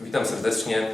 Witam serdecznie.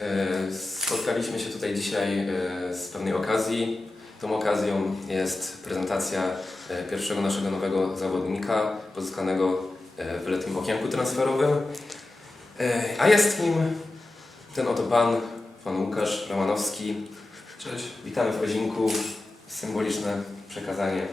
E, Spotkaliśmy się tutaj dzisiaj e, z pewnej okazji. Tą okazją jest prezentacja e, pierwszego naszego nowego zawodnika pozyskanego w letnim okienku transferowym. E, A jest nim ten oto pan, pan Łukasz Romanowski. Cześć. Witamy w Kozinku. Symboliczne przekazanie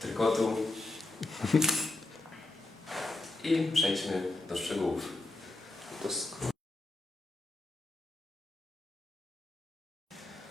trykotu. I przejdźmy do szczegółów.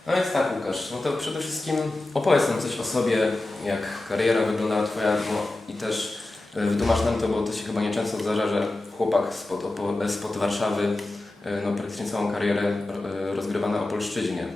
No więc tak, Łukasz, no to przede wszystkim opowiedz nam coś o sobie, jak kariera wyglądała Twoja, no i też e, wytłumacz nam to, bo to się chyba nieczęsto zdarza, że chłopak spod, Opo- spod Warszawy, e, no praktycznie całą karierę e, rozgrywa na Opolszczyźnie.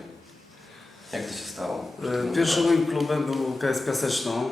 Jak to się stało? E, Pierwszym moim klubem był KS Piaseczno.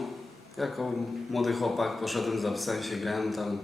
Jako młody chłopak poszedłem, zapisałem się, grałem tam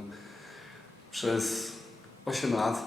przez 8 lat.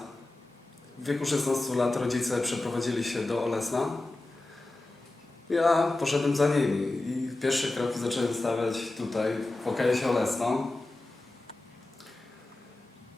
W wieku 16 lat rodzice przeprowadzili się do Olesna. Ja poszedłem za nimi i pierwsze kroki zacząłem stawiać tutaj w OKS-ie Olesno.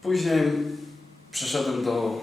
Później przeszedłem do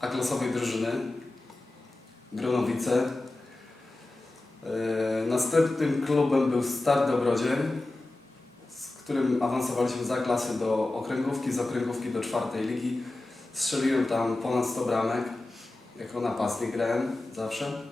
A-klasowej drużyny Gronowice. E, Następnym klubem był Start Dobrodziej, z którym awansowaliśmy za klasy do okręgówki, z okręgówki do czwartej ligi. Strzeliłem tam ponad 100 bramek, jako napastnik grałem zawsze.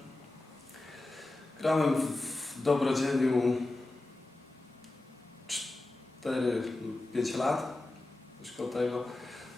Grałem w Dobrodzieniu 4-5 lat, coś tego.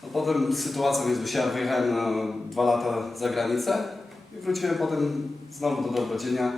No potem sytuacja mnie zmusiła, wyjechałem na dwa lata za granicę i wróciłem potem znowu do Dobrodzienia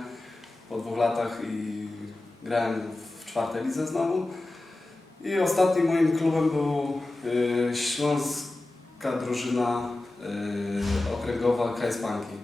po dwóch latach i grałem w czwartej lidze znowu. I ostatnim moim klubem był y, śląska drużyna y, okręgowa KS Panki.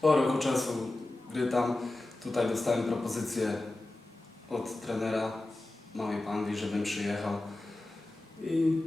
Po roku czasu gry tam, tutaj dostałem propozycję od trenera małej Panki, żebym przyjechał i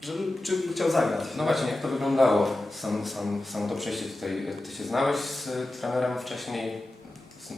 żebym czym chciał zagrać. No właśnie, jak to wyglądało? Sam, sam, samo to przejście tutaj. Ty się znałeś z trenerem wcześniej? Z-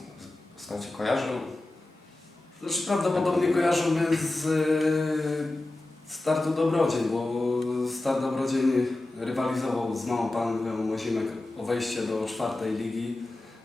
Skąd się kojarzył? Znaczy prawdopodobnie kojarzą mnie z e, startu Dobrodzień, bo start Dobrodzień rywalizował z Małą Panią Łozimek o wejście do czwartej ligi.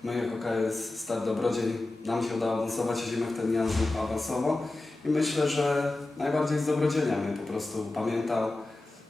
My jako KS Start Dobrodzień nam się udało awansować, Oziemek ten Jan awansował. I myślę, że najbardziej z Dobrodzienia mnie po prostu pamiętał.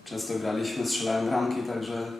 Często graliśmy, strzelałem ramki, także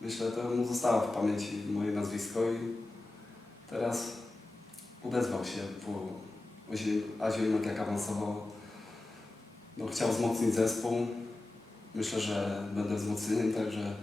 myślę, to mu zostało w pamięci moje nazwisko i teraz odezwał się po a Ziemek jak awansował, no, chciał wzmocnić zespół. Myślę, że będę wzmocnieniem, także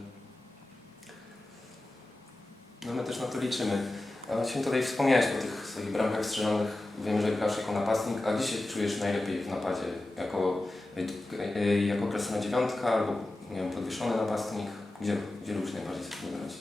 No my też na to liczymy. A właśnie tutaj wspomniałeś o tych swoich bramkach strzelonych. Wiem, że grasz jako napastnik, a gdzie się czujesz najlepiej w napadzie? Jako, y, jako kresyna dziewiątka albo nie wiem, podwieszony napastnik? Gdzie, gdzie lubisz najbardziej sobie grać?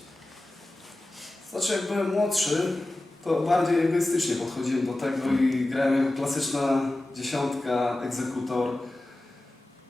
znaczy jak byłem młodszy, to bardziej egoistycznie podchodziłem do tego i grałem jako klasyczna dziesiątka, egzekutor.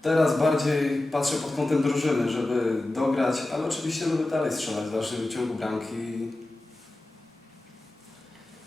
Teraz bardziej patrzę pod kątem drużyny, żeby dograć, ale oczywiście lubię dalej strzelać w dalszym wyciągu bramki.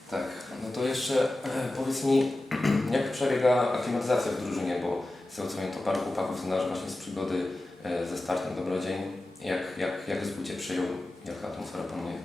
Tak, no to jeszcze e, powiedz mi, jak przebiega aklimatyzacja w drużynie, bo z tego co wiem, to paru chłopaków znasz właśnie z przygody e, ze startem Dobrodzień. Jak, jak, jak zespół Cię przyjął? Jaka atmosfera panuje?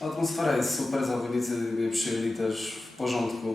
Atmosfera jest super, zawodnicy mnie przyjęli też w porządku.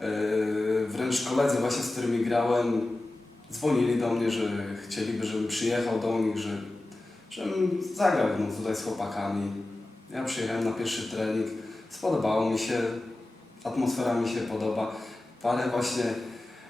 Yy, Wręcz koledzy właśnie, z którymi grałem, dzwonili do mnie, że chcieliby, żebym przyjechał do nich, że, żebym zagrał tutaj z chłopakami. Ja przyjechałem na pierwszy trening, spodobało mi się, atmosfera mi się podoba. Parę właśnie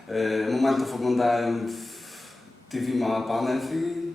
yy, momentów oglądałem w TV Mała Panew i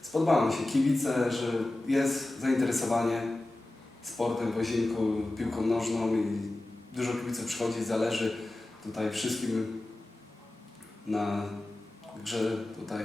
spodobało mi się kibice, że jest zainteresowanie sportem w Ozinku, piłką nożną i dużo kibiców przychodzi, zależy tutaj wszystkim na grze tutaj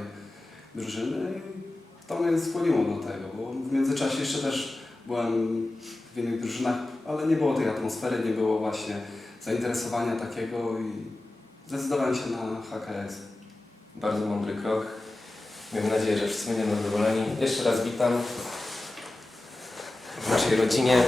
drużyny i to mnie skłoniło do tego, bo w międzyczasie jeszcze też byłem w innych drużynach, ale nie było tej atmosfery, nie było właśnie zainteresowania takiego i zdecydowałem się na HKS. Bardzo mądry krok. Miejmy nadzieję, że wszyscy będziemy zadowoleni. Jeszcze raz witam w naszej rodzinie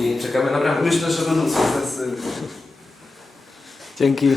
i czekamy na bramę. Myślę, że będą sukcesy. Dzięki.